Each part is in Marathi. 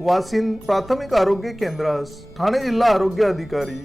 वासिन प्राथमिक आरोग्य केंद्रास ठाणे जिल्हा आरोग्य अधिकारी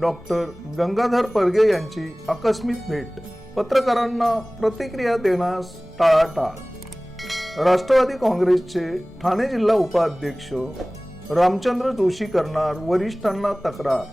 डॉक्टर गंगाधर परगे यांची आकस्मिक भेट. पत्रकारांना प्रतिक्रिया देण्यास टाळाटाळ. राष्ट्रवादी काँग्रेसचे ठाणे जिल्हा उपाध्यक्ष रामचंद्र जोशी करणार वरिष्ठांना तक्रार.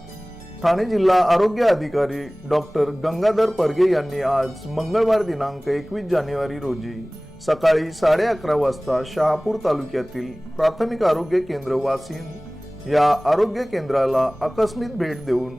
ठाणे जिल्हा आरोग्य अधिकारी डॉक्टर गंगाधर परगे यांनी आज मंगळवार दिनांक एकवीस जानेवारी रोजी सकाळी साडे अकरा वाजता शहापूर तालुक्यातील प्राथमिक आरोग्य केंद्र वासिन या आरोग्य केंद्राला आकस्मिक भेट देऊन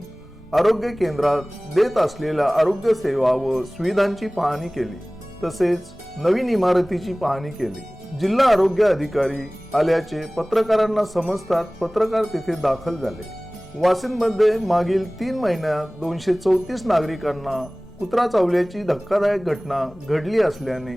आरोग्य केंद्रात देत असलेल्या आरोग्य सेवा व सुविधांची पाहणी केली. तसेच नवीन इमारतीची पाहणी केली. जिल्हा आरोग्य अधिकारी आल्याचे पत्रकारांना समजतात पत्रकार तिथे दाखल झाले. वासिनमध्ये मागील तीन महिन्यात दोनशे चौतीस नागरिकांना कुत्रा चावल्याची धक्कादायक घटना घडली असल्याने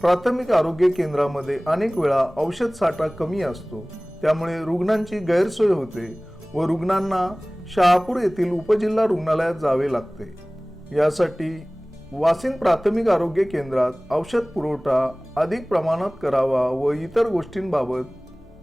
प्राथमिक आरोग्य केंद्रामध्ये अनेक वेळा औषध साठा कमी असतो. त्यामुळे रुग्णांची गैरसोय होते व रुग्णांना शहापूर येथील उपजिल्हा रुग्णालयात जावे लागते. यासाठी वासिन प्राथमिक आरोग्य केंद्रात औषध पुरवठा अधिक प्रमाणात करावा व इतर गोष्टींबाबत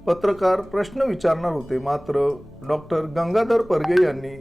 पत्रकार प्रश्न विचारणार होते. मात्र डॉक्टर गंगाधर परगे यांनी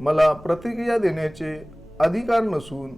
मला प्रतिक्रिया देण्याचे अधिकार नसून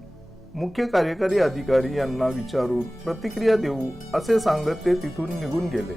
मुख्य कार्यकारी अधिकारी यांना विचारून प्रतिक्रिया देऊ असे सांगत ते तिथून निघून गेले.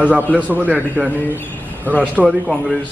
आज आपल्यासोबत या ठिकाणी राष्ट्रवादी काँग्रेस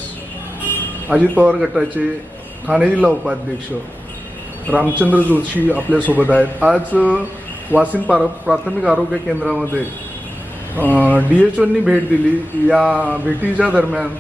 अजित पवार गटाचे ठाणे जिल्हा उपाध्यक्ष रामचंद्र जोशी आपल्यासोबत आहेत. आज अ, वासिन पार प्राथमिक आरोग्य केंद्रामध्ये डी एच ओंनी भेट दिली. या भेटीच्या दरम्यान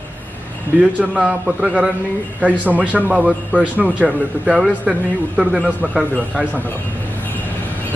डी एच ओंना पत्रकारांनी काही समस्यांबाबत प्रश्न विचारले तर त्यावेळेस त्यांनी उत्तर देण्यास नकार दिला. काय सांगाल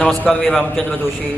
नमस्कार मी रामचंद्र जोशी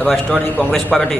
राष्ट्रवादी काँग्रेस पार्टी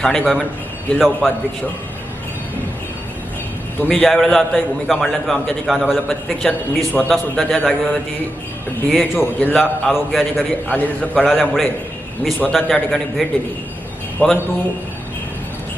ठाणे ग्रामीण जिल्हा उपाध्यक्ष. तुम्ही ज्या वेळेला आता ही भूमिका मांडल्यानंतर आमच्या ती कानावर प्रत्यक्षात मी स्वतःसुद्धा त्या जागेवरती डी एच ओ जिल्हा आरोग्य अधिकारी आलेलं कळाल्यामुळे मी स्वतः त्या ठिकाणी भेट दिली. परंतु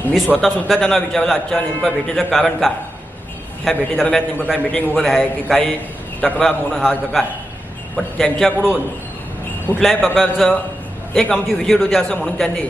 मी स्वतःसुद्धा त्यांना विचारलं आजच्या नेमकं भेटीचं कारण काय? ह्या भेटीदरम्यान नेमकं काय मिटिंग वगैरे आहे की काही तक्रार म्हणून हा काय? पण त्यांच्याकडून कुठल्याही प्रकारचं एक आमची व्हिजिट होती असं म्हणून त्यांनी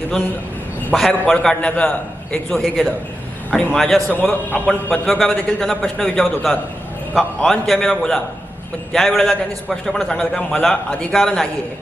तिथून बाहेर पळ काढण्याचा एक जो हे केलं आणि माझ्यासमोर आपण पत्रकार देखील त्यांना प्रश्न विचारत होतात. का ऑन कॅमेरा बोला. पण त्यावेळेला त्यांनी स्पष्टपणे सांगाल का मला अधिकार नाही आहे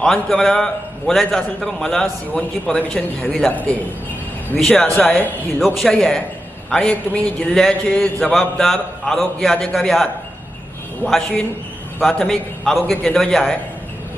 ऑन कॅमेरा बोलायचं असेल तर मला सीओनची परमिशन घ्यावी लागते. विषय असा आहे ही लोकशाही आहे आणि एक तुम्ही जिल्ह्याचे जबाबदार आरोग्य अधिकारी आहात. वाशिन प्राथमिक आरोग्य केंद्र जे आहे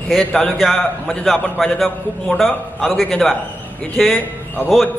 हे तालुक्यामध्ये जर आपण पाहिलं तर खूप मोठं आरोग्य केंद्र आहे. इथे रोज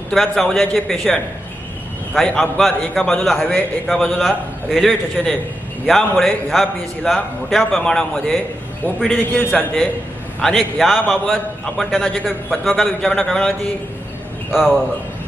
कुत्र्यात चावल्याचे पेशंट काही अपघात एका बाजूला हायवे एका बाजूला रेल्वे स्टेशन आहे. यामुळे ह्या पी सीला मोठ्या प्रमाणामध्ये ओ पी डी देखील चालते. अनेक याबाबत आपण त्यांना जे काही पत्रकार विचारणा करणार ती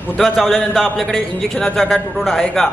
कुत्रा चावल्यानंतर आपल्याकडे इंजेक्शनाचा काय तुटवडा आहे का?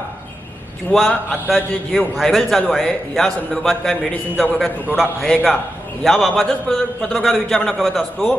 किंवा आत्ताचे जे व्हायरल चालू आहे या संदर्भात काय मेडिसिनचा वगैरे काय तुटवडा आहे का? याबाबतच पत्रकार विचारणा करत असतो.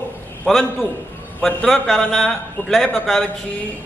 परंतु पत्रकारांना कुठल्याही प्रकारची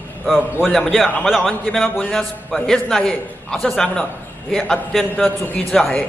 बोलण्या म्हणजे आम्हाला ऑन कॅमेरा बोलण्यास हेच नाही असं सांगणं हे अत्यंत चुकीचं आहे.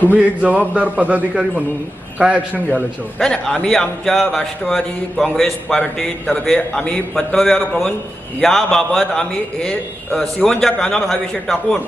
तुम्ही एक जबाबदार पदाधिकारी म्हणून काय ॲक्शन घ्याल याच्यावर? काय नाही आम्ही आमच्या राष्ट्रवादी काँग्रेस पार्टीतर्फे आम्ही पत्रव्यवहार करून याबाबत आम्ही हे सिओनच्या कानावर हा विषय टाकून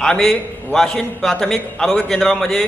आम्ही वाशिन प्राथमिक आरोग्य केंद्रामध्ये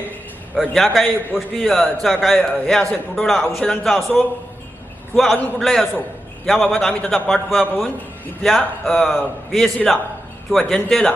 ज्या काही गोष्टीचा काय हे असेल तुटवडा औषधांचा असो किंवा अजून कुठलाही असो याबाबत आम्ही त्याचा पाठपुरावा करून इथल्या पी एस सीला किंवा जनतेला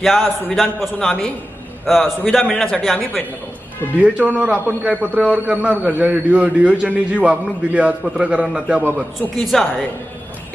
त्या सुविधांपासून आम्ही सुविधा मिळण्यासाठी आम्ही प्रयत्न करू. डीएचओवर आपण काय पत्रव्यवहार करणार का? डीओ डीएचओनी जी वागणूक दिली आज पत्रकारांना त्याबाबत. चुकीचं आहे.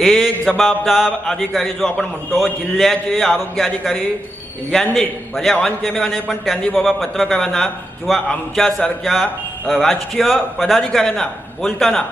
एक जबाबदार अधिकारी जो आपण म्हणतो जिल्ह्याचे आरोग्य अधिकारी यांनी भले ऑन कॅमेरा नाही पण त्यांनी बाबा पत्रकारांना किंवा आमच्यासारख्या राजकीय पदाधिकाऱ्यांना बोलताना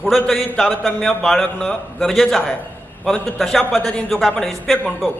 थोडं तरी तारतम्य बाळगणं गरजेचं आहे. परंतु तशा पद्धतीने जो काय आपण रिस्पेक्ट म्हणतो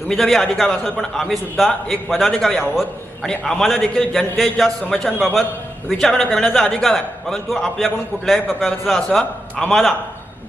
तुम्ही जरी अधिकार असाल पण आम्ही सुद्धा एक पदाधिकारी आहोत आणि आम्हाला देखील जनतेच्या समस्यांबाबत विचारणा करण्याचा अधिकार आहे. परंतु आपल्याकडून कुठल्याही प्रकारचं असं आम्हाला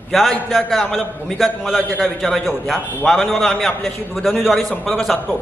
ज्या इथल्या काय आम्हाला भूमिका तुम्हाला ज्या काय विचारायच्या होत्या वारंवार आम्ही आपल्याशी दूरध्वनीद्वारे संपर्क साधतो.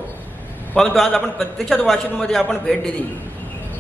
परंतु आज आपण प्रत्यक्षात वाशिममध्ये आपण भेट दिली.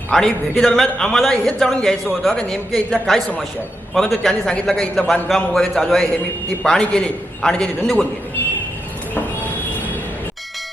आणि भेटीदरम्यान आम्हाला हेच जाणून घ्यायचं होतं की नेमके इथल्या काय समस्या आहेत. परंतु त्यांनी सांगितलं का इथलं बांधकाम वगैरे चालू आहे हे मी ती पाणी केली आणि ते तिथून निघून गेले.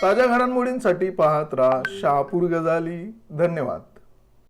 ताज्या घडामोडींसाठी पाहत राहा शहापूर गजाली. धन्यवाद.